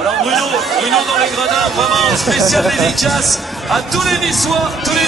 Alors Bruno, Bruno dans les gradins, vraiment spécial dédicace à tous les Niçois, tous les